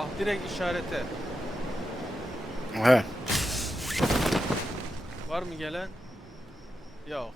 Bak direkt işarete. He. Var mı gelen? Yok.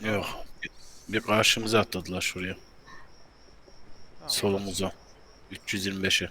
Yok. Bir karşımıza atladılar şuraya. Tamam, Solumuza. 325'e.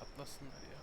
Atlasınlar ya.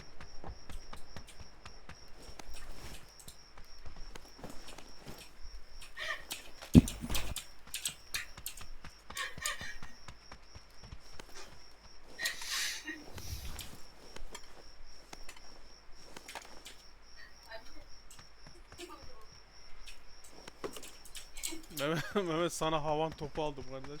Mehmet, Mehmet sana havan topu aldım kardeş.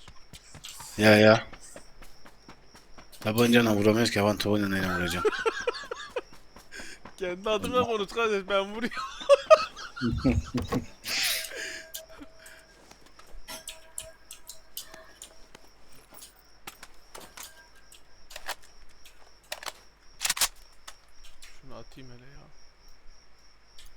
Ya ya. Tabancayla vuramıyoruz ki havan tabanca neyle vuracağım. Kendi adına konuş kardeş ben vuruyorum.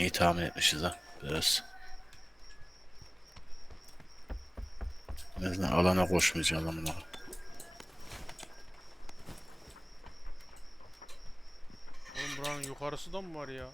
iyi tahmin etmişiz ha. Biraz. En alana koşmayacağım amına. Oğlum buranın yukarısı da mı var ya?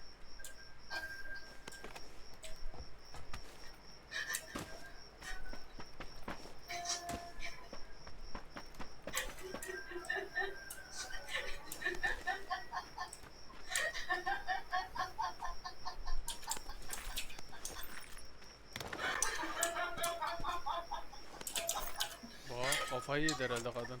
Kafayı yedi herhalde kadın.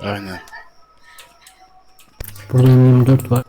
Aynen. Burada 24 var.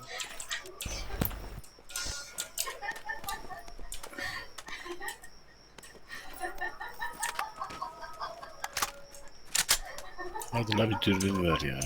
Hadi la bir dürbün ver ya.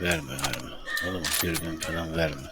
Verme verme. Falan verme.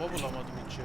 Bomba bulamadım hiç ya.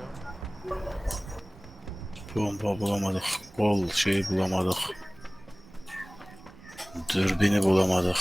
Bomba bulamadık. Kol şey bulamadık. Dürbini bulamadık.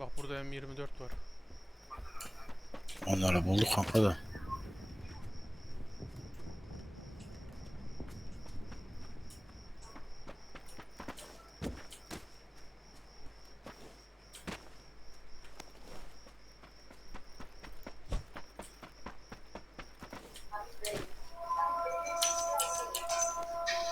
Bak burada M24 var. Onları bulduk kanka da.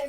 Her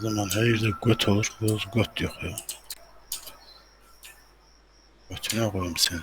zaman her yerde göt olur. Biraz göt yok ya. Götüne koyayım seni.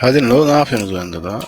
Hadi ne, ne yapıyorsunuz oyunda daha?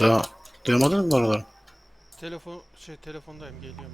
Daha duymadın mı oraları? Telefon şey telefondayım geliyorum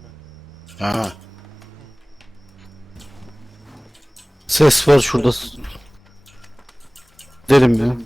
ben. Ha. Ses var şurada. Gidelim ya.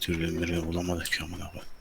Türlü mürü bulamadık ki amına koyayım.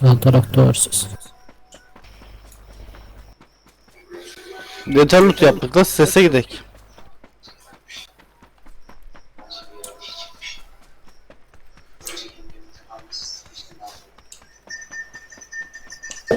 Sağ tarafta var ses. Yeter loot yaptık da sese gidek. Ne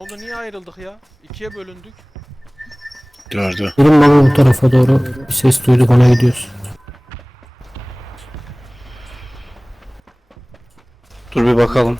oldu niye ayrıldık ya? İkiye bölündük. Gördü. Durun baba bu tarafa doğru bir ses duyduk ona gidiyoruz. Bir bakalım.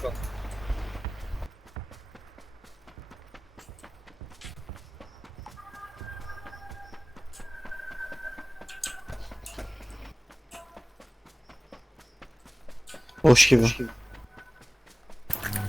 Boş gibi.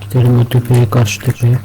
Gidelim o tepeye karşı tepeye.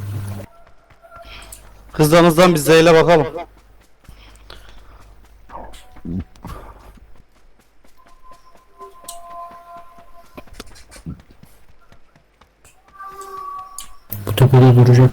Hızdan hızdan biz Z'yle bakalım. Bu tepede duracak.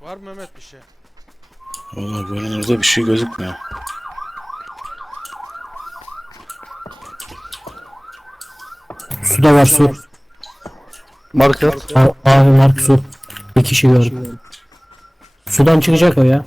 Var mı Mehmet bir şey? Valla görünürde bir şey gözükmüyor. Suda var su. Marker. A- Abi mark su. Bir kişi gördüm. Sudan çıkacak o ya.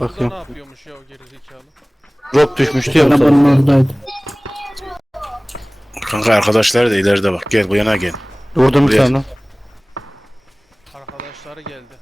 Burada Bakıyorum. ne yapıyormuş ya o gerizekalı? Drop düşmüştü ya Arabanın oradaydı. Kanka arkadaşlar da ileride bak. Gel bu yana gel. Vurdum bir tane. Arkadaşları geldi.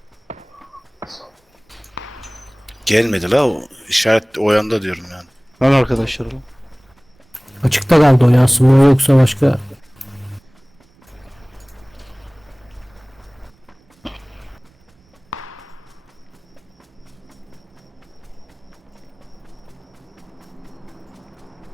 Gelmedi la o işaret o yanda diyorum yani. Ben arkadaşlarım. Açıkta kaldı o ya. Smoke yoksa başka.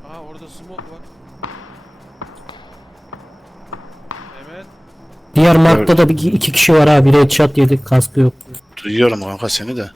Aha orada smoke var. Mehmet Diğer markta da bir iki kişi var ha. Biri headshot yedi. Kaskı yok. Duyuyorum kanka seni de.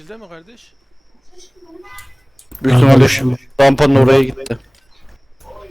yeşilde mi kardeş? Büyük ihtimalle şu rampanın oraya gitti.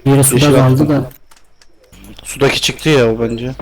Biri suda Yeşil kaldı da. Sudaki çıktı ya o bence.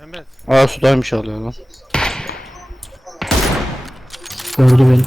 Mehmet Aa sudaymış hala lan. Gördü beni.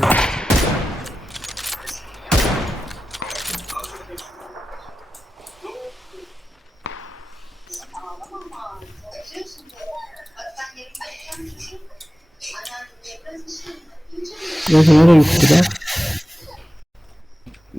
Neyse nereye gitti be?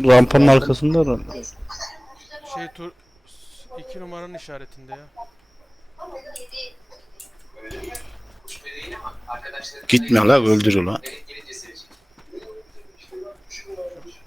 Rampanın arkasında herhalde. şey tur iki numaranın işaretinde ya. Gitme la öldür ulan.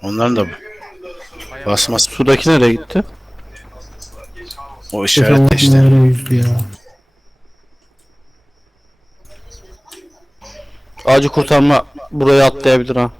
Onların da basmaz. Sudaki nereye gitti? O Efendim işaret işte. nereye yüzdü ya? Ağacı kurtarma buraya atlayabilir ha.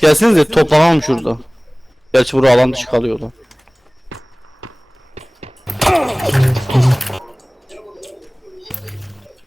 Gelsenize toplanalım şurada. Gerçi bura alan dışı kalıyor lan.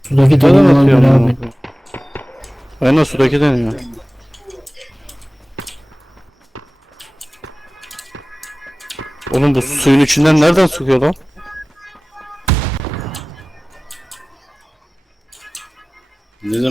Sudaki atıyor abi. bunu? Aynen sudaki deniyor. Oğlum bu suyun içinden nereden sıkıyor lan?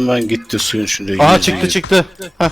Zaman gitti suyun içinde? Aha çıktı yüzü. çıktı. Heh.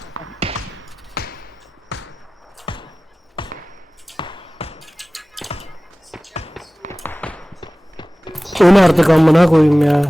Öl artık amına koyayım ya.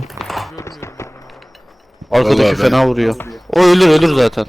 Arkadaki Vallahi ben- fena vuruyor. O ölür ölür zaten.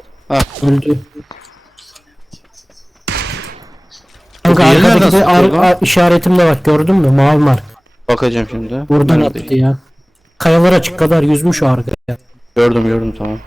Öldü. Kanka Diğeri nereden arkadaki de ar- sıkıyor lan? ar- işaretimde bak gördün mü? Mavi mark. Bakacağım şimdi. Buradan Nerede? attı ya. Kayalar açık kadar yüzmüş o arkaya. Gördüm gördüm tamam.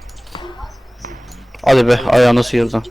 Hadi be ayağını sıyırdın.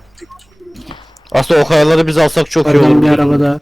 Aslında o kayaları biz alsak çok iyi olur. bir arabada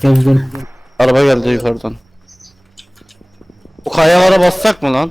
gezdim. Araba geldi yukarıdan. O kayalara bassak mı lan?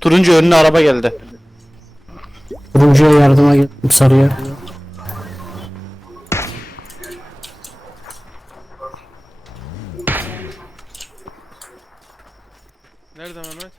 Turuncu önüne araba geldi. Turuncuya yardıma gittim sarıya. Nerede Mehmet?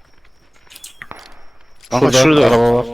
Ama Şurada, şurada araba var.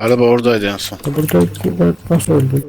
Araba oradaydı en son. Burada nasıl öldü?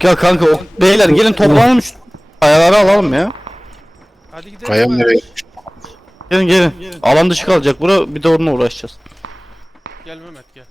Gel kanka o beyler gelin toplanalım şu kayaları alalım ya. Hadi gidelim. Mehmet. nereye? Gelin gelin. Alan dışı kalacak bura bir de onunla uğraşacağız. Gel Mehmet gel.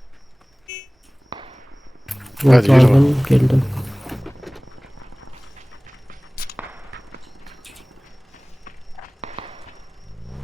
Hadi yürü geldim.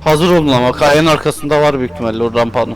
Hazır olun ama kayanın arkasında var büyük ihtimalle o rampanın.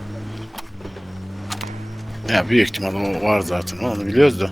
Ya büyük ihtimal o var zaten onu biliyoruz da.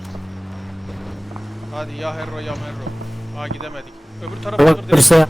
Hadi ya herro ya merro. Aa gidemedik. Öbür tarafa dur direkt. Bakırsa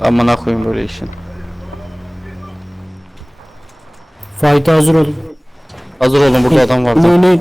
Amına koyayım böyle işin. fight'a hazır olun. Hazır olun burada adam var. Ne ne?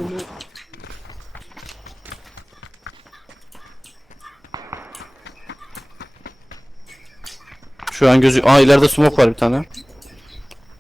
Şu an gözü... Aa ileride smoke var bir tane.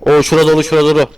O şurada dolu şurada dolu.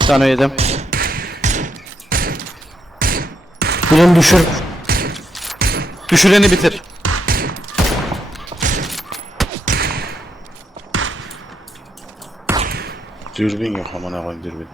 Bir tane yedim. Birini düşür. Düşüreni bitir. Dürbün yok aman aman dürbün.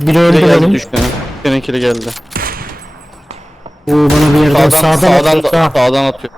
Biri öldü benim. düşüreni. Senin kili geldi. Oo, bana bir yerden Sağdan sağdan, sağdan atıyor, sağ. sağdan atıyor.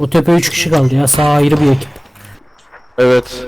O tepe 3 kişi kaldı ya. Sağ ayrı bir ekip. Evet.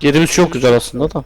Yerimiz çok güzel aslında da.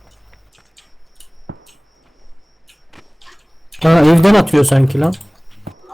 Ha evden atıyor sanki lan.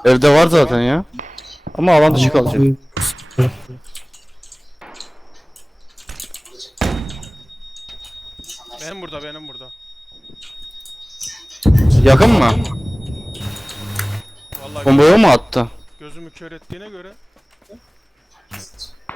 Evde var zaten ya. Ama alan dışı kalacak. Benim burada benim burada. Yakın mı? Vallahi Bombayı mı attı? gözümü kör ettiğine göre.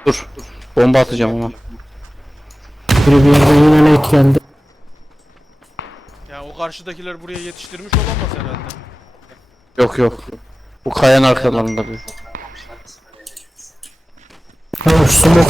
Dur. Bomba atacağım ona. Biri bir yerden yine net geldi. Ya o karşıdakiler buraya yetiştirmiş olamaz herhalde. Yok yok. Bu kayanın arkalarında bir. Tamam smoke.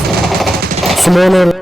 Smoke'un orada.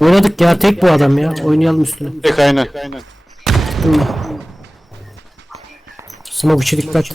Oynadık ya tek bu adam ya. Oynayalım üstüne. Tek aynen. Smoke içi dikkat.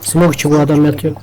Smoke içi bu adam yatıyor.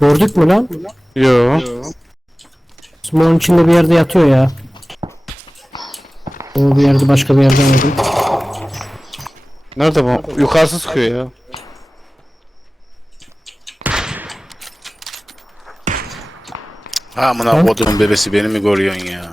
Gördük mü lan? Yo. Smoke'un içinde bir yerde yatıyor ya. O bir yerde başka bir yerden aldım. Nerede bu? Yukarısı sıkıyor ya. Ha amına kodumun bebesi beni mi koruyorsun ya?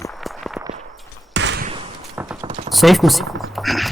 Safe misin?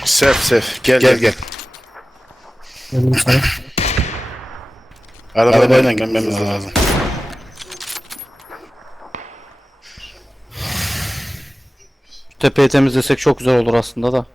Sef sef gel gel gel. Geldim sana. Arabayla gelmemiz lazım. tepeyi temizlesek çok güzel olur aslında da.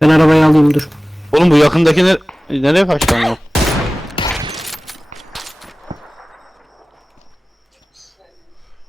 Ben arabayı alayım dur. Oğlum bu yakındaki ne nereye kaçtı lan?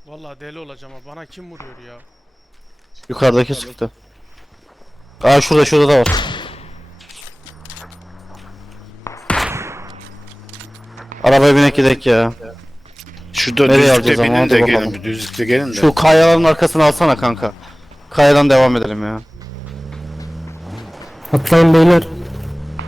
Vallahi deli olacağım ama bana kim vuruyor ya? Yukarıdaki sıktı. Aa şurada şurada da var. Arabaya binek gidek ya. Şurada Nereye düzlükte alacağız ama? binin Hadi de bakalım. gelin. Bir düzlükte gelin de. Şu kayaların arkasını alsana kanka. Kayadan devam edelim ya. Atlayın beyler.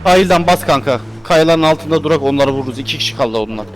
Sahilden bas kanka. Kayaların altında durak onları vururuz. İki kişi kaldı onlar.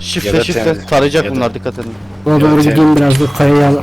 Şifre da şifre temiz. tarayacak Ya da- bunlar dikkat edin. Buna doğru Evet, gideyim biraz dur kayaya al.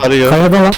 Arıyor. Kayada lan.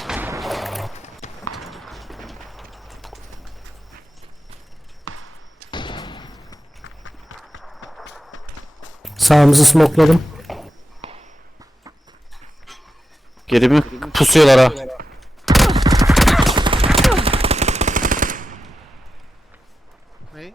Sağımızı smokladım. Geri mi? Pusuyorlar ha. Ne?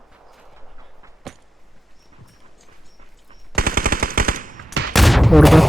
Orada.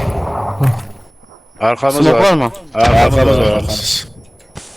Arkamız Smoke var var. mı? Arkamız var arkamız.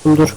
Dur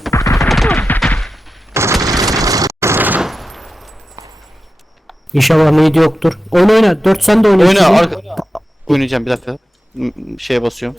İnşallah neydi yoktur. Oyna oyna. 4 sen de oyna. Oyna ikili. arka... Oynayacağım bir dakika. M- Şeye basıyorum.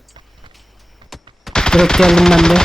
Direkt geldim ben de.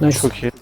Nice. Çok iyi.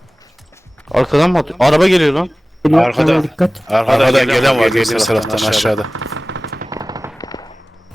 Arkadan mı atıyor? Araba geliyor lan. Geliyor, Arkada. kenara dikkat. Arkadan gelen var geliyor taraftan aşağıda.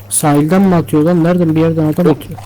Sahilden mi atıyor lan? Nereden bir yerden adam atıyor.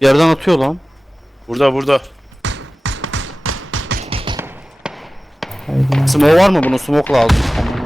Yerden atıyor lan. Burada burada. Haydi. Smoke var mı bunun? Smoke lazım. Aman.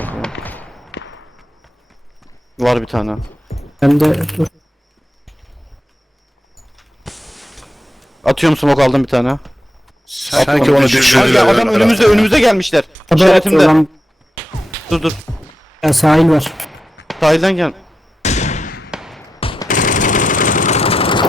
Var bir tane. Ben de. Atıyorum smoke aldım bir tane. Sanki onu Abi düşürdüler. adam önümüzde önümüzde gelmişler. İşaretimde. lan. Dur dur. Ya sahil var. Sahilden gel.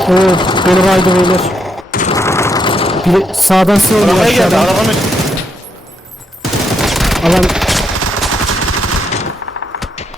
Oo, beni baydı beyler. Biri sağdan sığınıyor Arabaya geldi. aşağıdan. Arabanın Alan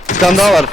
bir tane daha var.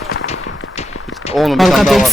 Oğlum bir tane kanka daha var.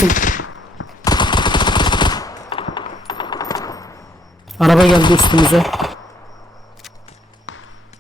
Araba geldi üstümüze.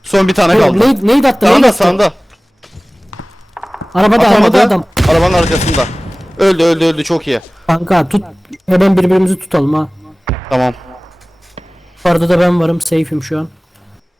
Son bir tane kaldı. neydi, neydi attı? Sağında neydi attı? sağında. Arabada arabada Atamadı. adam. Arabanın arkasında. Öldü öldü öldü çok iyi. Kanka tut. Hemen birbirimizi tutalım ha. Tamam. Yukarıda da ben varım. Safe'im şu an.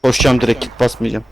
Koşacağım direkt kit basmayacağım.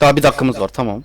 Daha bir dakikamız var tamam.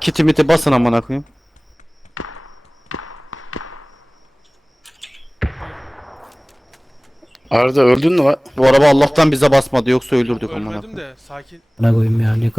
Kiti miti basın amına koyayım. Arda öldün mü lan? Bu araba Allah'tan bize basmadı yoksa öldürdük amına Ölmedim koyayım. de sakin. Ne koyayım ya ne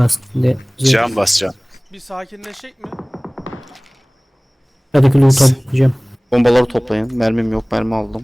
Can basacağım. Bir sakinleşecek mi? Hadi loot toplayacağım. Bombaları toplayın. Mermim yok mermi aldım.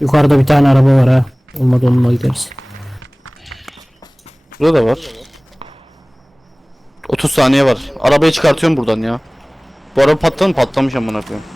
Yukarıda bir tane araba var ha. Olmadı onunla gideriz. Burada da var. 30 saniye var. Arabayı çıkartıyorum buradan ya. Bu araba patladı mı? Patlamış amına koyayım.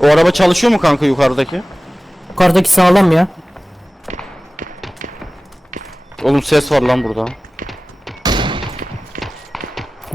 O araba çalışıyor mu kanka yukarıdaki? Yukarıdaki sağlam ya. Oğlum ses var lan burada.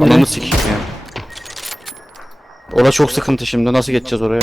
Ananı sikeyim ya. Orada çok sıkıntı şimdi. Nasıl geçeceğiz oraya?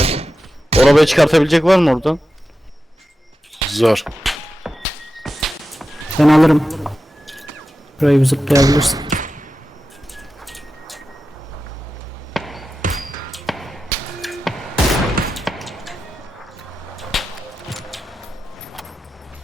Arabayı çıkartabilecek var mı oradan? Zor. Ben alırım. Burayı bir zıplayabilirsin.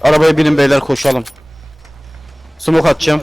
Arabaya binin beyler koşalım. Smoke atacağım.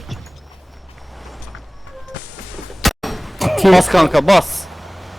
Bas kanka bas.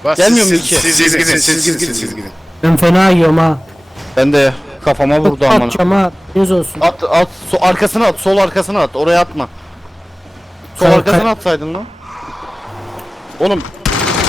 Bas, Gelmiyor siz, mu iki? Siz, siz gidin siz gidin siz gidin. Ben fena yiyorum ha. Ben de kafama vurdu Çok amına. atacağım ha. Yüz olsun. At at so, arkasına at sol arkasına at oraya atma. Sol Kanka- arkasına atsaydın lan. Oğlum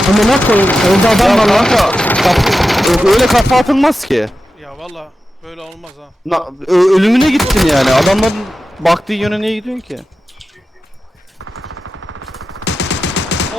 Amına koyayım. Evde ya adam var lan. kanka kaf- öyle kafa atılmaz ki. Ya valla böyle olmaz ha. Na, ö- ölümüne gittin yani adamların baktığı yöne niye gidiyorsun ki?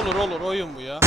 Olur olur oyun bu ya.